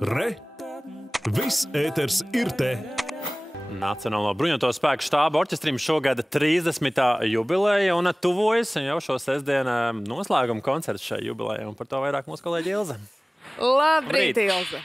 Re! Viss ēters ir te! Nacionālo bruņoto spēku štāba orķestrim šogad 30. jubileja un tuvojas jau šo sestdienu noslēguma koncerts šai jubilejai. Un par to vairāk mūsu kolēģi Ilze. Labrīt, Labrīt. Ilze!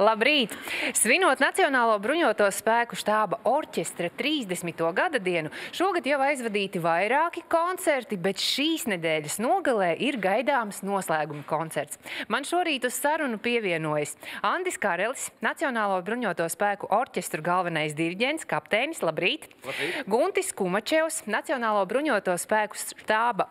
Labrīt! Svinot Nacionālo bruņoto spēku štāba orķestra 30. gada dienu, šogad jau aizvadīti vairāki koncerti, bet šīs nedēļas nogalē ir gaidāms noslēguma koncerts. Man šorīt uz sarunu pievienojas Andis Karelis, Nacionālo bruņoto spēku orķestru galvenais diriģents, kapteinis, labrīt! labrīt. Guntis Kumačevs, Nacionālo bruņoto spēku štāba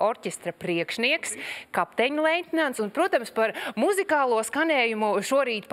orķestra priekšnieks, kapteiņa leitnants un, protams, par muzikālo skanējumu šorīt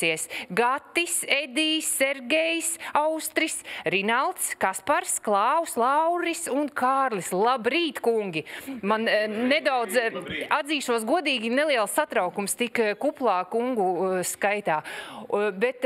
parūpēsies Gatis, Edijs, Sergejs, Austris, Rinalds, Kaspars, Klaus, Lauris un Kārlis. Labrīt, kungi! Man eh, nedaudz eh, atzīšos godīgi neliels satraukums tik eh, kuplā kungu skaitā. Bet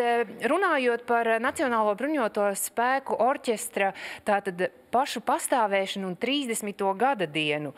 runājot par Nacionālo bruņoto spēku orķestra tātad pašu pastāvēšanu un 30. gada dienu,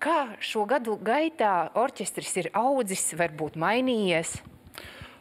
kā šo gadu gaitā orķestris ir audzis, varbūt mainījies?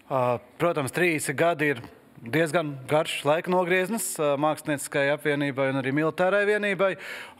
Protams, 30 gadi ir diezgan garš laika nogrieznis ā, mākslinieckajai apvienībai un arī militārai vienībai.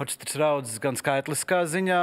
Orķestris ir audzis gan skaitliskā ziņā,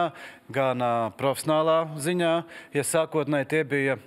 gan profesionālā ziņā. Ja sākotnēji tie bija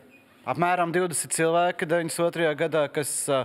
apmēram 20 cilvēki 92. gadā, kas ā,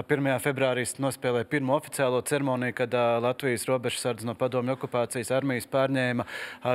1. februārī nospēlēja pirmo oficiālo ceremoniju, kad Latvijas robežsardze no padomju okupācijas armijas pārņēma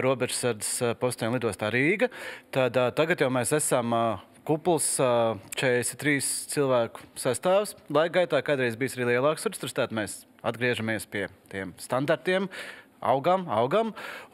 robežsardzes ā, posteņu lidostā Rīga. Tad tagad jau mēs esam Kupls ā, 43 cilvēku sastāvs. Laika gaitā kādreiz bijis arī lielāks orķestris, tad mēs atgriežamies pie tiem standartiem. Augam, augam.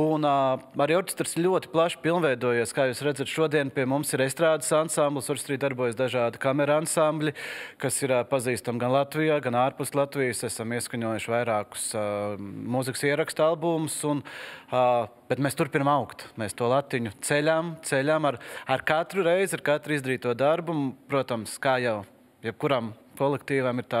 Un uh, arī orķestris ļoti plaši pilnveidojies. Kā jūs redzat, šodien pie mums ir estrādes ansamblis. Orķestrī darbojas dažādi kameru ansambļi, kas ir uh, pazīstami gan Latvijā, gan ārpus Latvijas. Esam ieskaņojuši vairākus uh, mūzikas ierakstu albumus. Un, uh, bet mēs turpinām augt. Mēs to latiņu ceļām, ceļām ar, ar katru reizi, ar katru izdarīto darbu. Protams, kā jau jebkuram kolektīvam ir tā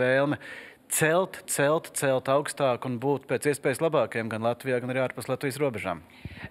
vēlme celt, celt, celt augstāk un būt pēc iespējas labākiem gan Latvijā, gan arī ārpus Latvijas robežām.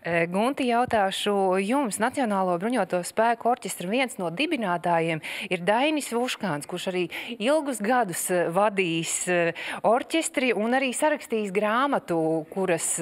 E, Gunti, jautāšu jums, Nacionālo bruņoto spēku orķestra viens no dibinātājiem ir Dainis Vuškāns, kurš arī ilgus gadus e, vadījis e, orķestri un arī sarakstījis grāmatu, kuras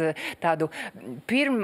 tādu pirm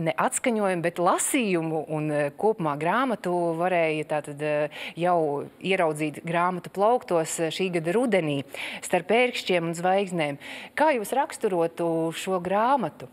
ne atskaņojumu, bet lasījumu un e, kopumā grāmatu varēja tātad e, jau ieraudzīt grāmatu plauktos e, šī gada rudenī starp pērkšķiem un zvaigznēm. Kā jūs raksturotu šo grāmatu?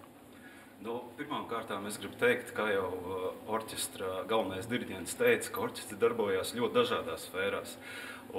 Nu, Pirmkārt, es gribu teikt, ka jau uh, orķestra galvenais diriģents teica, ka orķestris darbojās ļoti dažādās sfērās.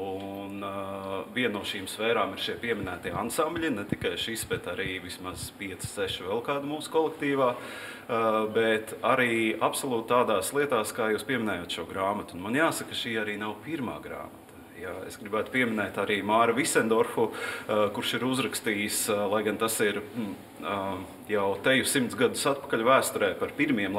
Un, uh, viena no šīm sfērām ir šie pieminētie ansambļi, ne tikai šis, bet arī vismaz 5, 6 vēl kāda mūsu kolektīvā. Uh, bet arī absolūti tādās lietās, kā jūs pieminējāt šo grāmatu. Un man jāsaka, šī arī nav pirmā grāmata. Jā, es gribētu pieminēt arī Māru Visendorfu, kurš ir uzrakstījis, lai gan tas ir mm, jau teju simts gadus atpakaļ vēsturē par pirmiem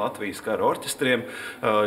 Latvijas kara orķestriem,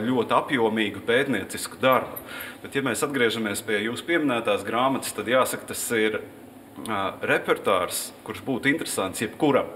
ļoti apjomīgu pētniecisku darbu. Bet, ja mēs atgriežamies pie jūsu pieminētās grāmatas, tad jāsaka, tas ir repertārs, kurš būtu interesants jebkuram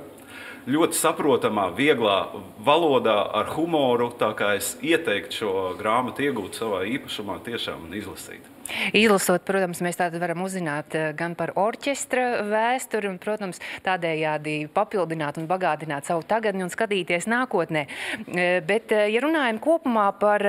ļoti saprotamā, vieglā valodā, ar humoru. Tā kā es ieteiktu šo grāmatu iegūt savā īpašumā, tiešām izlasīt. Izlasot, protams, mēs tādu varam uzzināt eh, gan par orķestra vēsturi, un, protams, tādējādi papildināt un bagātināt savu tagadni un skatīties nākotnē. Eh, Bet, eh, ja runājam kopumā par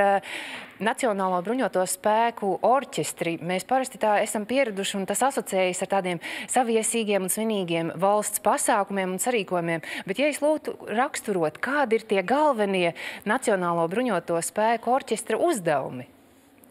Nacionālo bruņoto spēku orķestri, mēs parasti tā esam pieraduši, un tas asociējas ar tādiem saviesīgiem un svinīgiem valsts pasākumiem un sarīkojumiem. Bet, ja es lūgtu raksturot, kādi ir tie galvenie Nacionālo bruņoto spēku orķestra uzdevumi?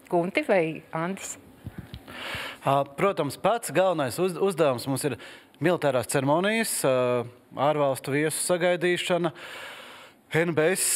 Gunti vai Andis? Protams, pats galvenais uz, uzdevums mums ir militārās ceremonijas, ārvalstu viesu sagaidīšana, NBS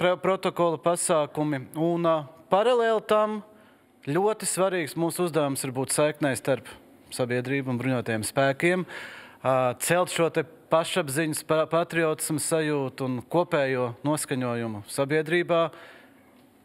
protokola pasākumi. Un paralēli tam ļoti svarīgs mūsu uzdevums ir būt saiknē starp sabiedrību un bruņotajiem spēkiem, celt šo te pašapziņas, pa- patriotismu sajūtu un kopējo noskaņojumu sabiedrībā.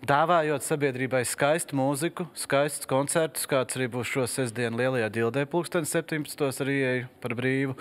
Dāvājot sabiedrībai skaistu mūziku, skaistus koncertus, kāds arī būs šo sestdienu lielajā dildē, pulksten 17. arī ieju par brīvu.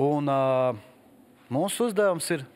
Un uh, mūsu uzdevums ir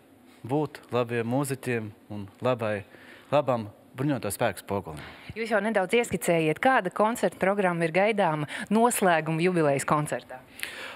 būt labiem mūziķiem un labai, labam bruņoto spēku spogulim. Jūs jau nedaudz ieskicējiet, kāda koncerta programma ir gaidāma noslēguma jubilejas koncertā.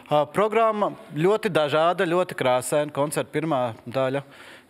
Uh, Programma ļoti dažāda, ļoti krāsaina. Koncerta pirmā daļa,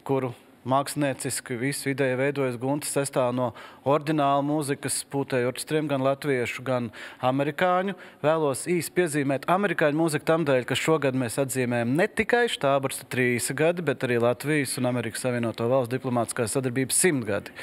kuru mākslinieciski visu ideju veidojas Gunte, sastāv no oriģināla mūzikas pūtēju orķestriem, gan latviešu, gan amerikāņu. Vēlos īsi piezīmēt amerikāņu mūziku tam dēļ, ka šogad mēs atzīmējam ne tikai štāborsta 30 gadi, bet arī Latvijas un Amerikas Savienoto Valstu diplomātiskās sadarbības 100 gadi.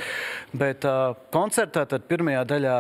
Bet uh, koncertā tad pirmajā daļā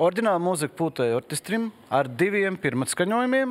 Ordināla mūzika pūtēja orķestrim ar diviem pirmatskaņojumiem,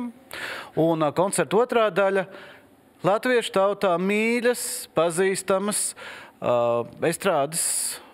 un koncerta otrā daļa - latviešu tautā mīļas, pazīstamas uh, estrādes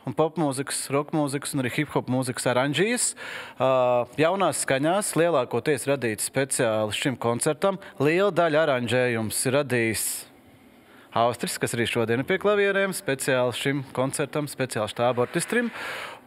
un popmūzikas, rockmūzikas un arī hip-hop mūzikas oranžijas. Uh, jaunās skaņās lielākoties radīts speciāli šim koncertam. Liela daļa oranžējums ir radījis Austris, kas arī šodien ir pie klavierēm, speciāli šim koncertam, speciāli štāba orķestrim.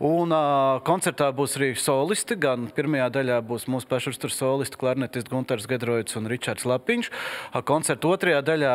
Un uh, koncertā būs arī solisti. Gan pirmajā daļā būs mūsu pašu uzturu solisti, klarnetists Gunārs Gedroits un Ričards Lapiņš. Uh, koncerta otrajā daļā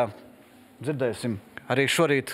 dzirdēsim arī šorīt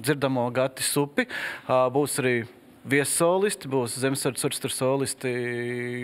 dzirdamo Gati Supi. Uh, būs arī viesolisti, būs Zemesardzes orķestra solisti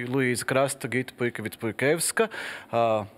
Luīza Krasta, Gita Puikavits Puikevska,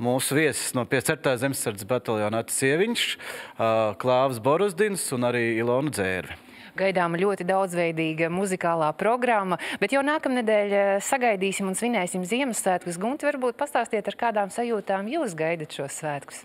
mūsu viesis no 54. Zemesardzes bataljona Atis Sieviņš, uh, Klāvs Borozdins un arī Ilona Dzērve. Gaidāma ļoti daudzveidīga muzikālā programma, bet jau nākamnedēļ sagaidīsim un svinēsim Ziemassvētkus. Gunti, varbūt pastāstiet, ar kādām sajūtām jūs gaidat šos svētkus?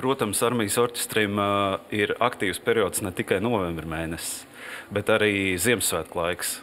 Protams, armijas orķestrim ir aktīvs periods ne tikai novembra mēnesis, bet arī Ziemassvētku laiks.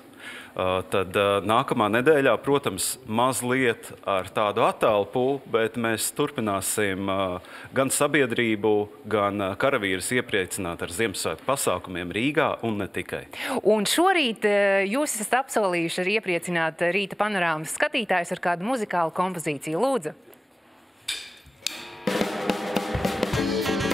Uh, Tad uh, nākamā nedēļā, protams, mazliet ar tādu attālpu, bet mēs turpināsim uh, gan sabiedrību, gan karavīrus iepriecināt ar Ziemassvētku pasākumiem Rīgā un ne tikai. Un šorīt jūs esat apsolījuši arī iepriecināt rīta panorāmas skatītājus ar kādu muzikālu kompozīciju. Lūdzu!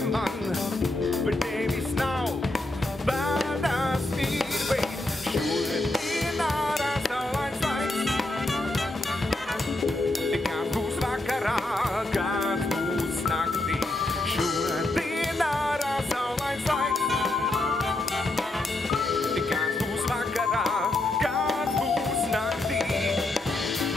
Man, bet tevis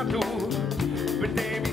varbūt raudātu, bet tevis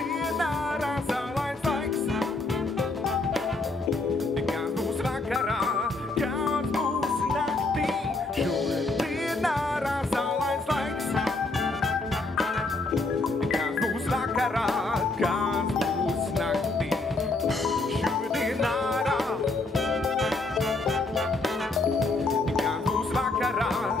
Sarah.